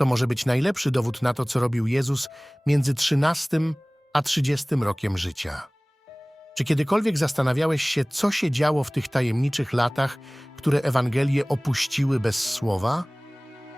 To może być najlepszy dowód na to, co robił Jezus między 13 a 30 rokiem życia. Czy kiedykolwiek zastanawiałeś się, co się działo w tych tajemniczych latach, które Ewangelie opuściły bez słowa?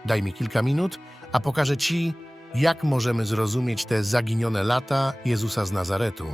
Daj mi kilka minut, a pokażę Ci, jak możemy zrozumieć te zaginione lata Jezusa z Nazaretu.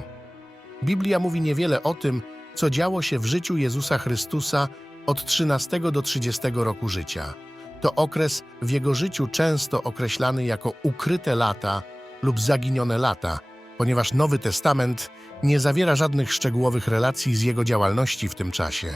Biblia mówi niewiele o tym, co działo się w życiu Jezusa Chrystusa od 13 do 30 roku życia. To okres w jego życiu często określany jako ukryte lata lub zaginione lata, ponieważ Nowy Testament nie zawiera żadnych szczegółowych relacji z jego działalności w tym czasie.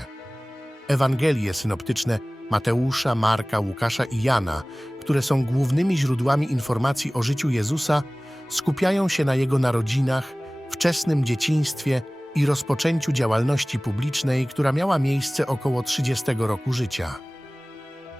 Ewangelie synoptyczne Mateusza, Marka, Łukasza i Jana, które są głównymi źródłami informacji o życiu Jezusa, skupiają się na jego narodzinach, wczesnym dzieciństwie i rozpoczęciu działalności publicznej, która miała miejsce około 30 roku życia.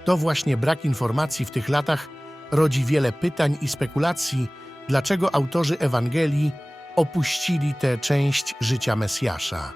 To właśnie brak informacji w tych latach rodzi wiele pytań i spekulacji, dlaczego autorzy Ewangelii opuścili tę część życia Mesjasza.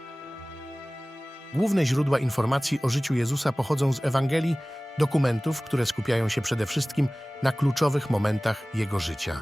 Główne źródła informacji o życiu Jezusa pochodzą z Ewangelii, dokumentów, które skupiają się przede wszystkim na kluczowych momentach Jego życia.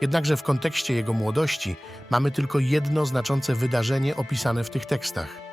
Jednakże w kontekście Jego młodości mamy tylko jedno znaczące wydarzenie opisane w tych tekstach.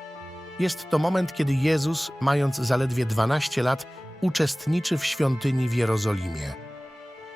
Jest to moment, kiedy Jezus, mając zaledwie 12 lat, uczestniczy w świątyni w Jerozolimie.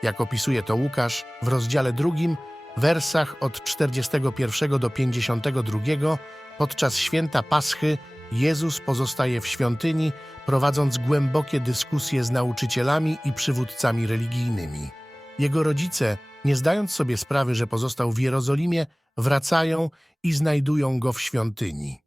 Jak opisuje to Łukasz, w rozdziale drugim, wersach od 41 do 52, podczas święta Paschy Jezus pozostaje w świątyni, prowadząc głębokie dyskusje z nauczycielami i przywódcami religijnymi. Jego rodzice, nie zdając sobie sprawy, że pozostał w Jerozolimie, wracają i znajdują go w świątyni.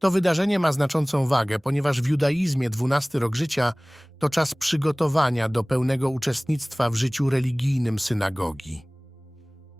To wydarzenie ma znaczącą wagę, ponieważ w judaizmie 12 rok życia to czas przygotowania do pełnego uczestnictwa w życiu religijnym synagogi.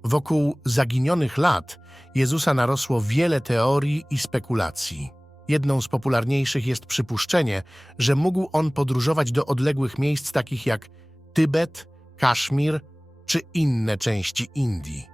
Wokół zaginionych lat Jezusa narosło wiele teorii i spekulacji. Jedną z popularniejszych jest przypuszczenie, że mógł on podróżować do odległych miejsc takich jak Tybet, Kaszmir czy inne części Indii.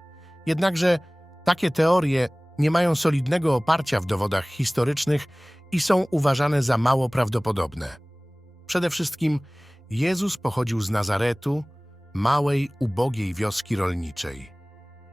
Jednakże takie teorie nie mają solidnego oparcia w dowodach historycznych i są uważane za mało prawdopodobne. Przede wszystkim Jezus pochodził z Nazaretu, małej, ubogiej wioski rolniczej.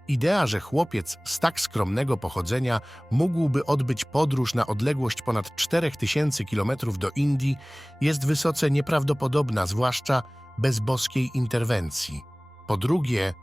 Idea, że chłopiec z tak skromnego pochodzenia mógłby odbyć podróż na odległość ponad 4000 km do Indii jest wysoce nieprawdopodobna, zwłaszcza bez boskiej interwencji. Po drugie,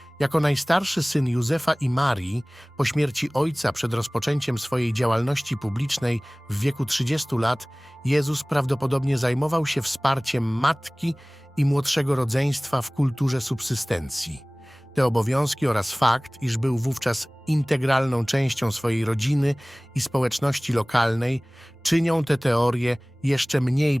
jako najstarszy syn Józefa i Marii, po śmierci ojca przed rozpoczęciem swojej działalności publicznej w wieku 30 lat, Jezus prawdopodobnie zajmował się wsparciem matki i młodszego rodzeństwa w kulturze subsystencji. Te obowiązki oraz fakt, iż był wówczas integralną częścią swojej rodziny i społeczności lokalnej, czynią te teorie jeszcze mniej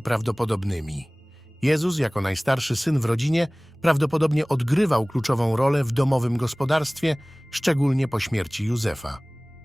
prawdopodobnymi. Jezus, jako najstarszy syn w rodzinie, prawdopodobnie odgrywał kluczową rolę w domowym gospodarstwie, szczególnie po śmierci Józefa.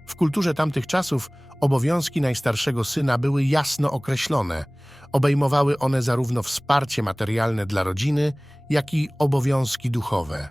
W kulturze tamtych czasów obowiązki najstarszego syna były jasno określone. Obejmowały one zarówno wsparcie materialne dla rodziny, jak i obowiązki duchowe.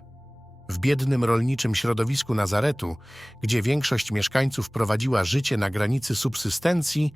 W biednym rolniczym środowisku Nazaretu, gdzie większość mieszkańców prowadziła życie na granicy subsystencji,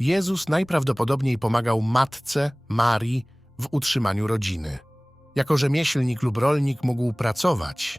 Jezus najprawdopodobniej pomagał matce, Marii, w utrzymaniu rodziny. Jako rzemieślnik lub rolnik mógł pracować,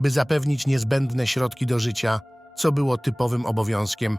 by zapewnić niezbędne środki do życia, co było typowym obowiązkiem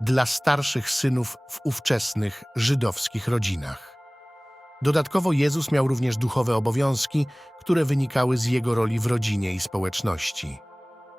dla starszych synów w ówczesnych żydowskich rodzinach. Dodatkowo Jezus miał również duchowe obowiązki, które wynikały z jego roli w rodzinie i społeczności.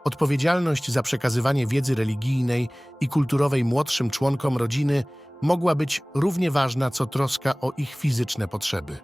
Odpowiedzialność za przekazywanie wiedzy religijnej i kulturowej młodszym członkom rodziny mogła być równie ważna co troska o ich fizyczne potrzeby.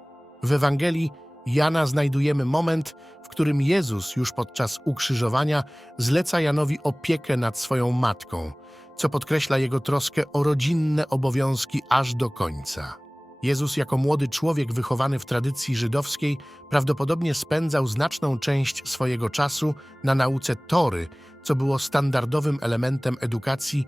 W Ewangelii Jana znajdujemy moment, w którym Jezus już podczas ukrzyżowania zleca Janowi opiekę nad swoją matką, co podkreśla jego troskę o rodzinne obowiązki aż do końca. Jezus jako młody człowiek wychowany w tradycji żydowskiej prawdopodobnie spędzał znaczną część swojego czasu na nauce Tory, co było standardowym elementem edukacji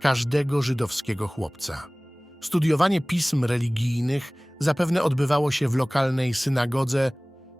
każdego żydowskiego chłopca. Studiowanie pism religijnych zapewne odbywało się w lokalnej synagodze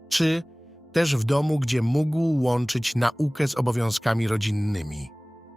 czy też w domu, gdzie mógł łączyć naukę z obowiązkami rodzinnymi.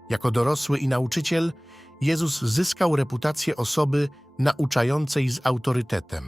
Jako dorosły i nauczyciel, Jezus zyskał reputację osoby nauczającej z autorytetem.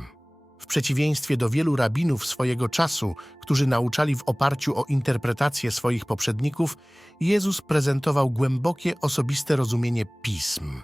W przeciwieństwie do wielu rabinów swojego czasu, którzy nauczali w oparciu o interpretację swoich poprzedników, Jezus prezentował głębokie osobiste rozumienie pism.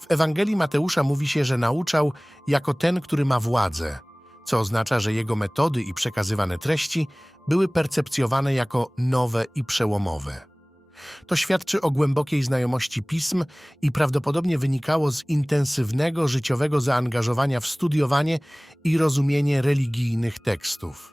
W Ewangelii Mateusza mówi się, że nauczał jako ten, który ma władzę, co oznacza, że jego metody i przekazywane treści były percepcjowane jako nowe i przełomowe. To świadczy o głębokiej znajomości pism i prawdopodobnie wynikało z intensywnego życiowego zaangażowania w studiowanie i rozumienie religijnych tekstów.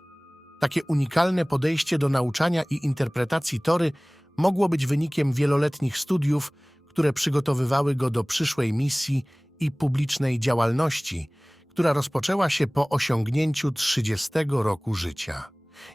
Takie unikalne podejście do nauczania i interpretacji Tory mogło być wynikiem wieloletnich studiów, które przygotowywały go do przyszłej misji i publicznej działalności, która rozpoczęła się po osiągnięciu 30 roku życia.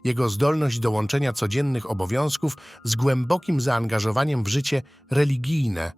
Jego zdolność do łączenia codziennych obowiązków z głębokim zaangażowaniem w życie religijne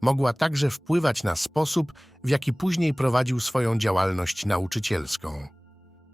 mogła także wpływać na sposób, w jaki później prowadził swoją działalność nauczycielską.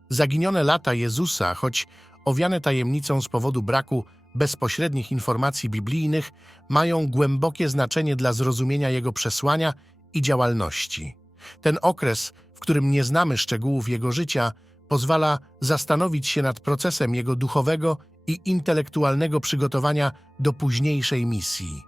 Zaginione lata Jezusa, choć owiane tajemnicą z powodu braku bezpośrednich informacji biblijnych, mają głębokie znaczenie dla zrozumienia jego przesłania i działalności. Ten okres, w którym nie znamy szczegółów jego życia, pozwala zastanowić się nad procesem jego duchowego i intelektualnego przygotowania do późniejszej misji.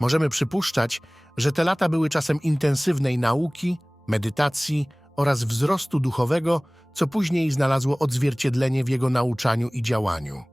Możemy przypuszczać, że te lata były czasem intensywnej nauki, medytacji oraz wzrostu duchowego, co później znalazło odzwierciedlenie w jego nauczaniu i działaniu.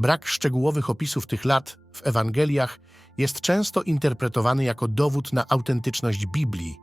Brak szczegółowych opisów tych lat w Ewangeliach jest często interpretowany jako dowód na autentyczność Biblii,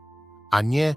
a nie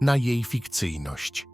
na jej fikcyjność.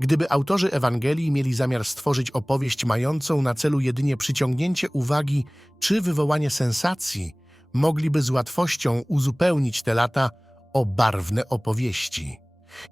Gdyby autorzy Ewangelii mieli zamiar stworzyć opowieść mającą na celu jedynie przyciągnięcie uwagi czy wywołanie sensacji, mogliby z łatwością uzupełnić te lata o barwne opowieści.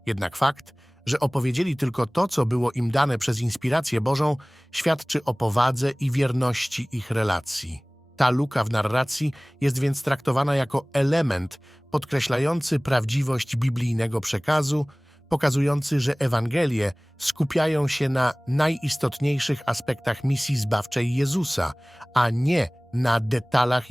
Jednak fakt, że opowiedzieli tylko to, co było im dane przez inspirację Bożą, świadczy o powadze i wierności ich relacji. Ta luka w narracji jest więc traktowana jako element podkreślający prawdziwość biblijnego przekazu, pokazujący, że Ewangelie skupiają się na najistotniejszych aspektach misji zbawczej Jezusa, a nie na detalach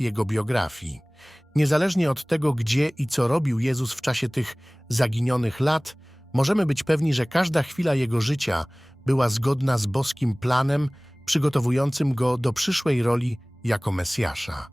jego biografii. Niezależnie od tego, gdzie i co robił Jezus w czasie tych zaginionych lat, możemy być pewni, że każda chwila jego życia była zgodna z boskim planem przygotowującym go do przyszłej roli jako Mesjasza.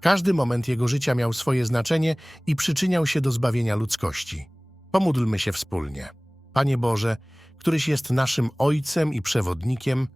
Każdy moment jego życia miał swoje znaczenie i przyczyniał się do zbawienia ludzkości. Pomódlmy się wspólnie. Panie Boże, któryś jest naszym Ojcem i Przewodnikiem,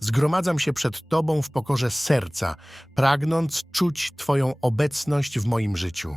zgromadzam się przed Tobą w pokorze serca, pragnąc czuć Twoją obecność w moim życiu.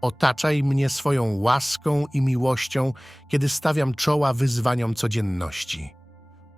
Otaczaj mnie swoją łaską i miłością, kiedy stawiam czoła wyzwaniom codzienności.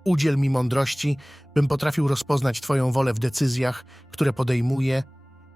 Udziel mi mądrości, bym potrafił rozpoznać Twoją wolę w decyzjach, które podejmuję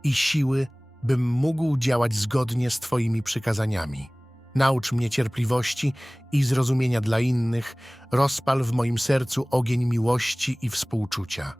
i siły, bym mógł działać zgodnie z Twoimi przykazaniami. Naucz mnie cierpliwości i zrozumienia dla innych, rozpal w moim sercu ogień miłości i współczucia.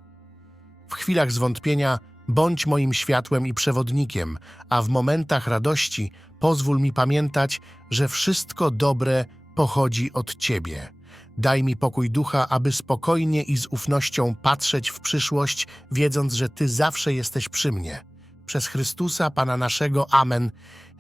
W chwilach zwątpienia bądź moim światłem i przewodnikiem, a w momentach radości pozwól mi pamiętać, że wszystko dobre pochodzi od Ciebie. Daj mi pokój ducha, aby spokojnie i z ufnością patrzeć w przyszłość, wiedząc, że Ty zawsze jesteś przy mnie. Przez Chrystusa, Pana naszego. Amen.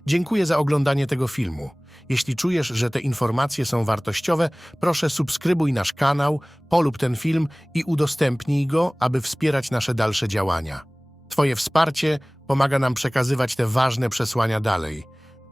Dziękuję za oglądanie tego filmu. Jeśli czujesz, że te informacje są wartościowe, proszę subskrybuj nasz kanał, polub ten film i udostępnij go, aby wspierać nasze dalsze działania. Twoje wsparcie pomaga nam przekazywać te ważne przesłania dalej.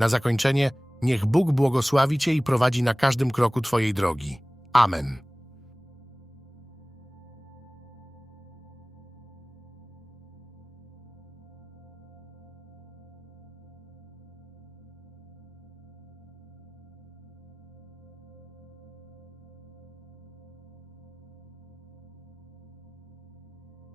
Na zakończenie, niech Bóg błogosławi Cię i prowadzi na każdym kroku Twojej drogi. Amen.